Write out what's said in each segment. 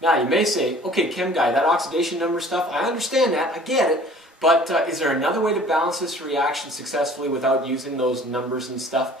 Now you may say, okay, Chemguy, that oxidation number stuff, I understand that, I get it, but uh, is there another way to balance this reaction successfully without using those numbers and stuff?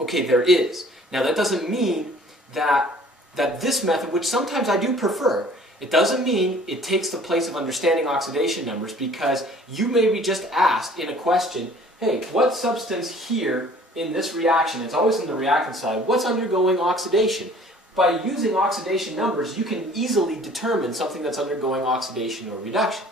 Okay, there is. Now that doesn't mean that, that this method, which sometimes I do prefer, it doesn't mean it takes the place of understanding oxidation numbers because you may be just asked in a question, hey, what substance here in this reaction, it's always in the reactant side, what's undergoing oxidation? By using oxidation numbers, you can easily determine something that's undergoing oxidation or reduction.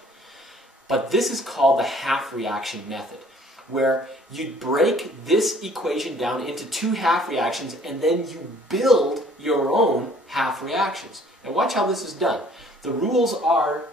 But this is called the half reaction method, where you break this equation down into two half reactions and then you build your own half reactions. Now watch how this is done. The rules are,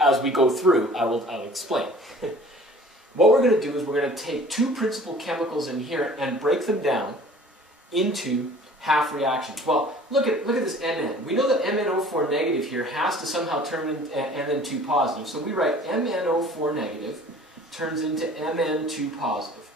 as we go through, I will I'll explain. what we're going to do is we're going to take two principal chemicals in here and break them down into half reactions. Well, look at look at this Mn. We know that MnO4 negative here has to somehow turn into Mn2 positive. So we write MnO4 negative turns into Mn2 positive.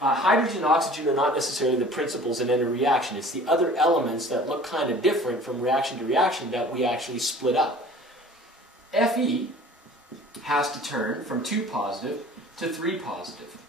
Uh, hydrogen and oxygen are not necessarily the principles in any reaction. It's the other elements that look kind of different from reaction to reaction that we actually split up. Fe has to turn from 2 positive to 3 positive.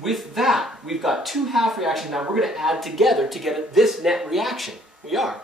With that, we've got two half reactions now we're going to add together to get this net reaction. We are.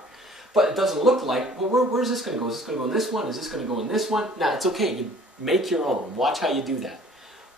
But it doesn't look like, well, where, where's this going to go? Is this going to go in this one? Is this going to go in this one? Now, it's okay. You make your own. Watch how you do that.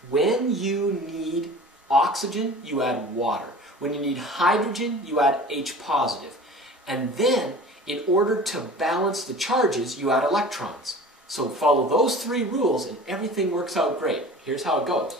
When you need oxygen, you add water. When you need hydrogen, you add H positive. And then, in order to balance the charges, you add electrons. So follow those three rules and everything works out great. Here's how it goes.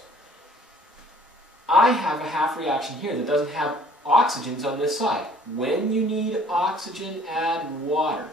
I have a half reaction here that doesn't have oxygens on this side. When you need oxygen, add water.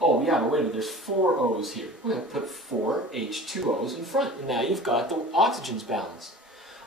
Oh, yeah, but wait a minute, there's four O's here. We're going to put four H2O's in front, and now you've got the oxygens balanced.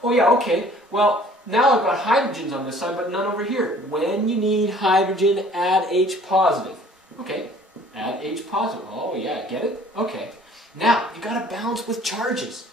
Oh, yeah, okay, well, now I've got hydrogens on this side, but none over here. When you need hydrogen, add H positive. Okay, add H positive. Oh, yeah, get it? Okay. Now, you've got to balance with charges.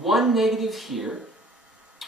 One negative here,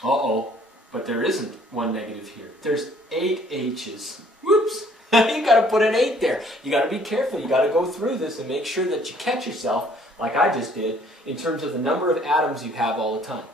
uh-oh, but there isn't one negative here. There's eight H's. Whoops! you got to put an 8 there. You got to be careful. You got to go through this and make sure that you catch yourself, like I just did, in terms of the number of atoms you have all the time.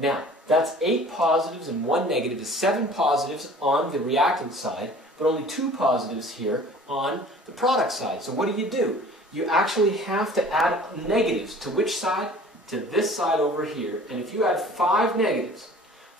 Now, that's 8 positives and 1 negative is 7 positives on the reactant side, but only 2 positives here on the product side. So what do you do? You actually have to add negatives to which side? To this side over here. And if you add 5 negatives,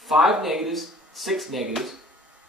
five negatives, six negatives,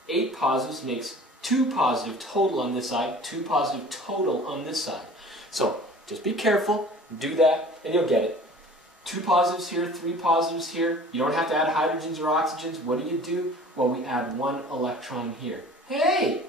eight positives makes two positive total on this side, two positive total on this side. So just be careful, do that, and you'll get it. Two positives here, three positives here. You don't have to add hydrogens or oxygens. What do you do? Well, we add one electron here. Hey!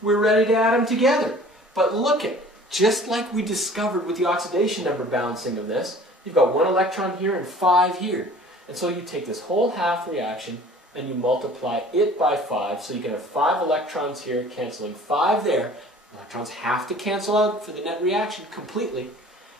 We're ready to add them together. But look at, just like we discovered with the oxidation number balancing of this, you've got one electron here and five here. And so you take this whole half reaction and you multiply it by 5. So you can have 5 electrons here canceling 5 there. Electrons have to cancel out for the net reaction completely.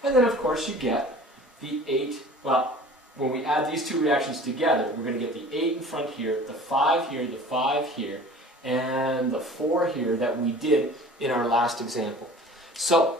And then of course you get the 8, well, when we add these two reactions together, we're going to get the 8 in front here, the 5 here, the 5 here, and the 4 here that we did in our last example. So,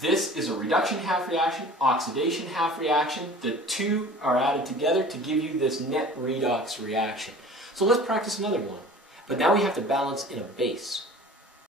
this is a reduction half reaction, oxidation half reaction. The two are added together to give you this net redox reaction. So let's practice another one. But now we have to balance in a base.